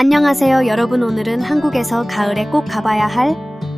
안녕하세요 여러분 오늘은 한국에서 가을에 꼭 가봐야 할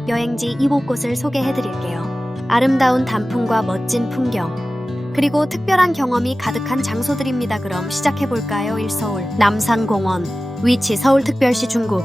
여행지 이곳 곳을 소개해 드릴게요. 아름다운 단풍과 멋진 풍경 그리고 특별한 경험이 가득한 장소들입니다. 그럼 시작해 볼까요? 1서울 남산공원 위치 서울특별시 중구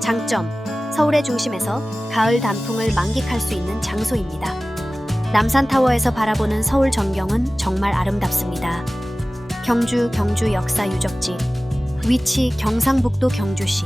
장점 서울의 중심에서 가을 단풍을 만끽할 수 있는 장소입니다. 남산타워에서 바라보는 서울 전경은 정말 아름답습니다. 경주 경주 역사 유적지 위치 경상북도 경주시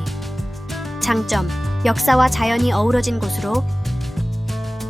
장점 역사와 자연이 어우러진 곳으로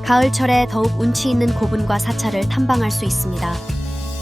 가을철에 더욱 운치 있는 고분과 사찰을 탐방할 수 있습니다.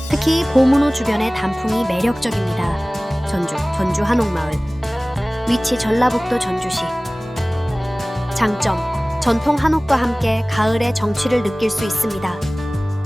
특히 보문호 주변의 단풍이 매력적입니다. 전주 전주 한옥마을 위치 전라북도 전주시 장점 전통 한옥과 함께 가을의 정취를 느낄 수 있습니다.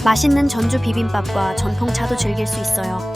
맛있는 전주 비빔밥과 전통차도 즐길 수 있어요.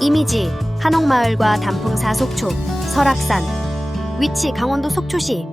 이미지 한옥마을과 단풍사 속초, 설악산 위치 강원도 속초시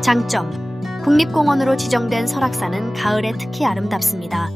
장점 국립공원으로 지정된 설악산은 가을에 특히 아름답습니다.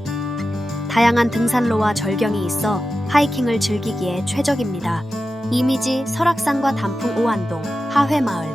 다양한 등산로와 절경이 있어 하이킹을 즐기기에 최적입니다. 이미지 설악산과 단풍 오안동, 하회마을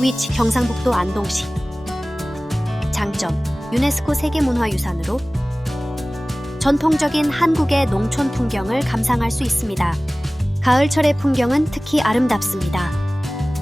위치 경상북도 안동시 장점 유네스코 세계문화유산으로 전통적인 한국의 농촌 풍경을 감상할 수 있습니다. 가을철의 풍경은 특히 아름답습니다.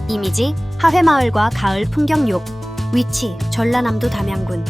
이미지 하회마을과 가을 풍경욕 위치 전라남도 담양군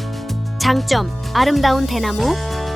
장점 아름다운 대나무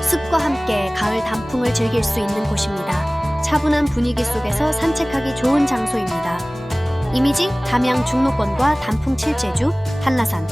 숲과 함께 가을 단풍을 즐길 수 있는 곳입니다. 차분한 분위기 속에서 산책하기 좋은 장소입니다. 이미지 담양 중로권과 단풍 칠 제주 한라산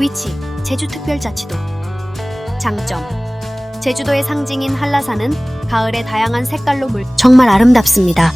위치 제주특별자치도 장점 제주도의 상징인 한라산은 가을의 다양한 색깔로 물 정말 아름답습니다.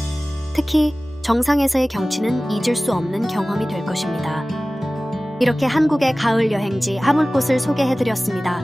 특히 정상에서의 경치는 잊을 수 없는 경험이 될 것입니다. 이렇게 한국의 가을 여행지 하물곳을 소개해드렸습니다.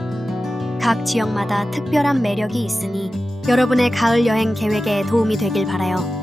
각 지역마다 특별한 매력이 있으니 여러분의 가을 여행 계획에 도움이 되길 바라요.